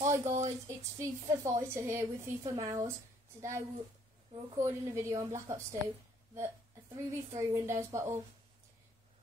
Hi guys, it's FIFA Fighter here with FIFA Mouse. Today we're recording a video on Black Ops 2, the a 3v3 Windows battle.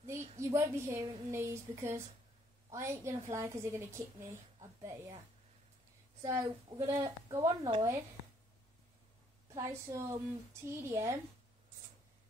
The, you won't be hearing these because I ain't going to play because they're going to kick me, I bet ya. So we're going to go online, play some TDM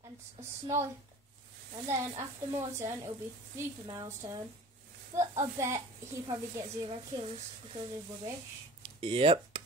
and a snipe. And then after my turn, it'll be FIFA Mouse turn. But I bet he probably gets zero kills because he's rubbish. Yep.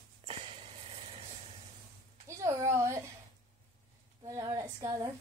He's alright. But uh, let's go then.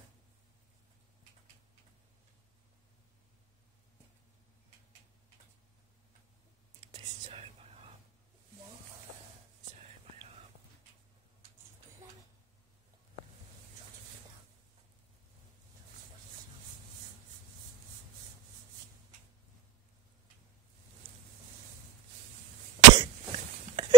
This is hurt my arm. It's hurt my arm.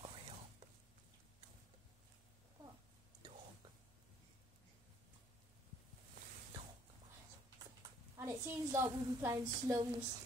Hurry up. What? Talk. And it seems like we'll be playing slums.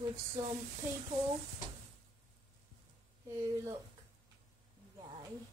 With some people who look gay.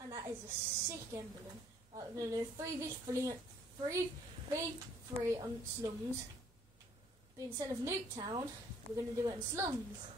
And that is a sick emblem. Right, we're going to do 3 v 3 3 v 3 on slums. But instead of Nuketown, we're going to do it in slums.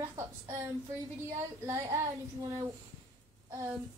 Black Ops um, 3 video later, and if you want to um,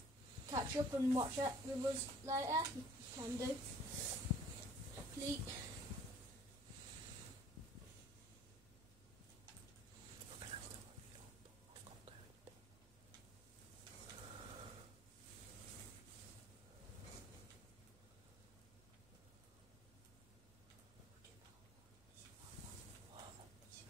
catch up and watch it with us later, you can do. Please.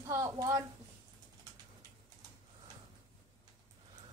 Part one.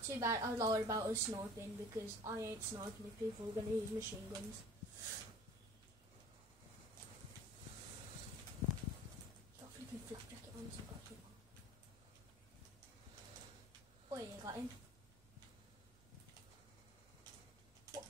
Too bad I lied about us sniping because I ain't sniping if people are going to use machine guns. Flipping jacket on, so got. Oh yeah, got him. What?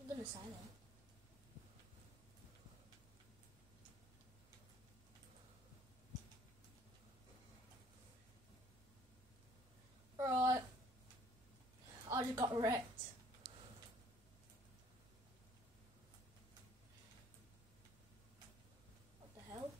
I'm to say that. I just got wrecked. What the hell?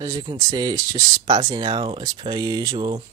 As you can see, it's just spazzing out as per usual.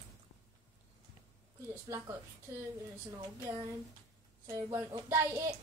Because it's Black Ops 2 and it's an old game. So it won't update it.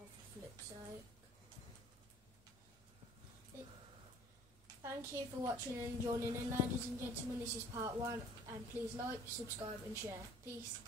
Oh, for flip's sake. It- Thank you for watching and joining in, ladies and gentlemen. This is part one. And please like, subscribe, and share. Peace.